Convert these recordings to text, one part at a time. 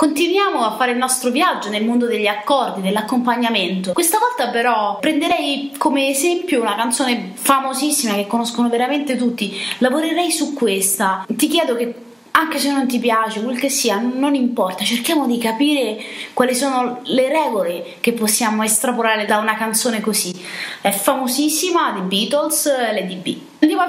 Continuiamo a fare il nostro viaggio nel mondo degli accordi, dell'accompagnamento. Questa volta però prenderei come esempio una canzone famosissima che conoscono veramente tutti. Lavorerei su questa. Ti chiedo che anche se non ti piace, quel che sia, non importa, cerchiamo di capire quali sono le regole che possiamo estrapolare da una canzone così. È famosissima di Beatles, Lady B. Andiamo a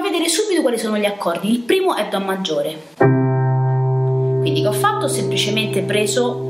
vedere subito quali sono gli accordi. Il primo è Do maggiore. Quindi che ho fatto? Ho semplicemente preso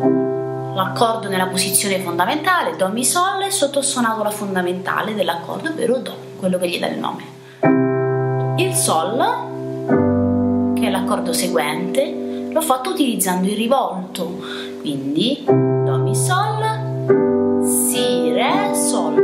l'accordo nella posizione fondamentale, Do Mi Sol, e sottosuonato la fondamentale dell'accordo, ovvero Do, quello che gli dà il nome. Il Sol, che è l'accordo seguente, l'ho fatto utilizzando il rivolto, quindi Do Mi Sol, Si, Re, Sol.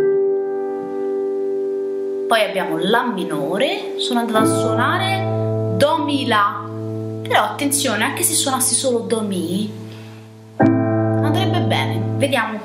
Poi abbiamo La minore, sono andata a suonare Do Mi La però attenzione, anche se suonassi solo Do Mi, andrebbe bene. Vediamo.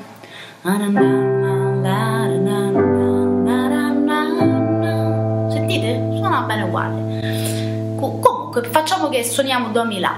Sentite? Suona bene uguale. comunque, facciamo che suoniamo Do Mi La.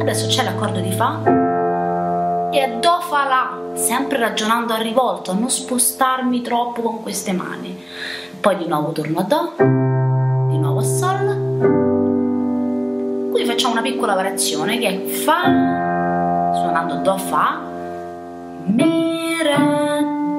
Adesso c'è l'accordo di Fa e Do Fa La, sempre ragionando a rivolto, a non spostarmi troppo con queste mani. Poi di nuovo torno a Do, di nuovo a Sol quindi facciamo una piccola variazione che è Fa, suonando Do Fa, Mi, Re,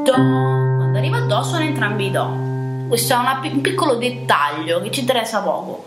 Do. Quando arriva Do suona entrambi i Do. Questo è una, un piccolo dettaglio che ci interessa poco.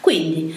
Quindi...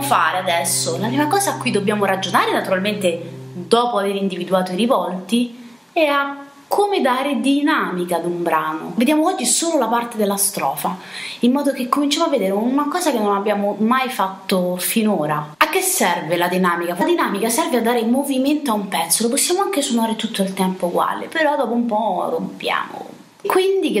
fare adesso? La prima cosa a cui dobbiamo ragionare, naturalmente, dopo aver individuato i rivolti, è a come dare dinamica ad un brano. Vediamo oggi solo la parte della strofa, in modo che cominciamo a vedere una cosa che non abbiamo mai fatto finora. A che serve la dinamica? La dinamica serve a dare movimento a un pezzo, lo possiamo anche suonare tutto il tempo uguale, però dopo un po' rompiamo quindi che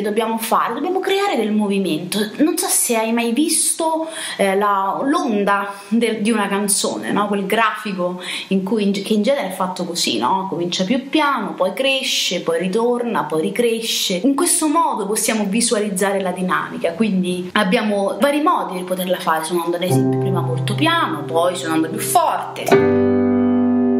dobbiamo fare? Dobbiamo creare del movimento. Non so se hai mai visto eh, la, l'onda de, di una canzone, no? quel grafico in cui, che in genere è fatto così, no? comincia più piano, poi cresce, poi ritorna, poi ricresce. In questo modo possiamo visualizzare la dinamica, quindi abbiamo vari modi per poterla fare, suonando ad esempio prima molto piano, poi suonando più forte.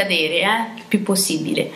Cadere eh, il più possibile.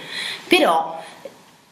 Però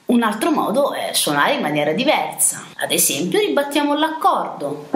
un altro modo è suonare in maniera diversa. Ad esempio, ribattiamo l'accordo.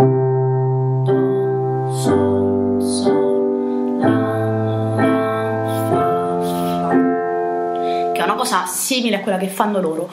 È una cosa simile a quella che fanno loro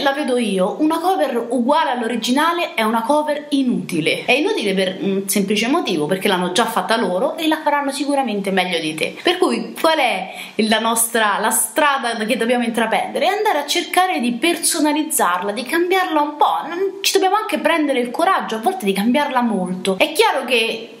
la vedo io, una cover uguale all'originale è una cover inutile. È inutile per un semplice motivo, perché l'hanno già fatta loro e la faranno sicuramente meglio di te. Per cui qual è la nostra la strada che dobbiamo intraprendere? È andare a cercare di personalizzarla, di cambiarla un po'. Ci dobbiamo anche prendere il coraggio a volte di cambiarla molto. È chiaro che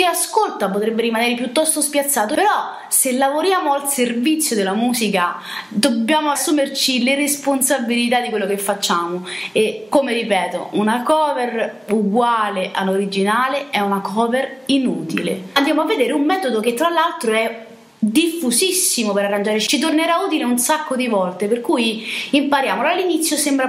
chi ascolta potrebbe rimanere piuttosto spiazzato, però se lavoriamo al servizio della musica dobbiamo assumerci le responsabilità di quello che facciamo e come ripeto, una cover uguale all'originale è una cover inutile. Andiamo a vedere un metodo che tra l'altro è diffusissimo per arrangiare, ci tornerà utile un sacco di volte, per cui impariamolo all'inizio sembra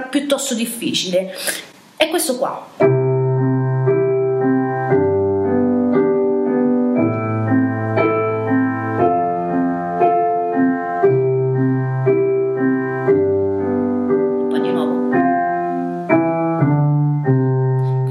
piuttosto difficile. È questo qua.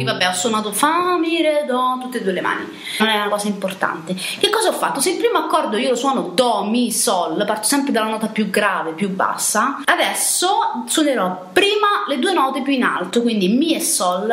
Ho suonato fa, mi, re, do, tutte e due le mani. Non è una cosa importante. Che cosa ho fatto? Se il primo accordo io lo suono do, mi, sol, parto sempre dalla nota più grave, più bassa, adesso suonerò prima le due note più in alto, quindi mi e sol,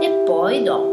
e poi do.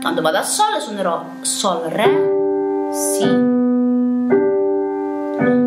Quando vado a sol suonerò sol, re, si.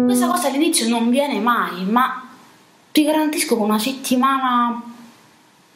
Questa cosa all'inizio non viene mai, ma ti garantisco che una settimana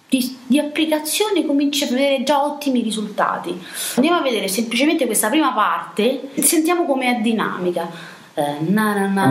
di, di, applicazione cominci a vedere già ottimi risultati. Andiamo a vedere semplicemente questa prima parte, sentiamo com'è dinamica. Eh, na na na,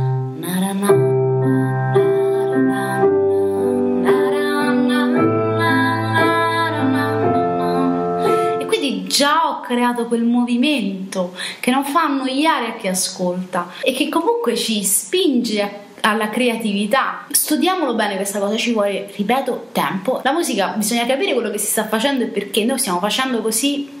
creato quel movimento che non fa annoiare a chi ascolta e che comunque ci spinge alla creatività. Studiamolo bene questa cosa, ci vuole, ripeto, tempo. La musica bisogna capire quello che si sta facendo e perché noi stiamo facendo così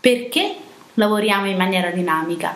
perché lavoriamo in maniera dinamica.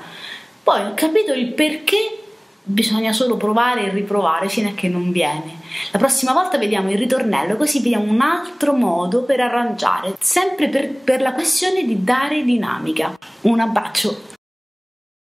Poi ho capito il perché bisogna solo provare e riprovare fino a che non viene. La prossima volta vediamo il ritornello, così vediamo un altro modo per arrangiare, sempre per, per la questione di dare dinamica. Un abbraccio